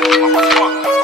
Maria,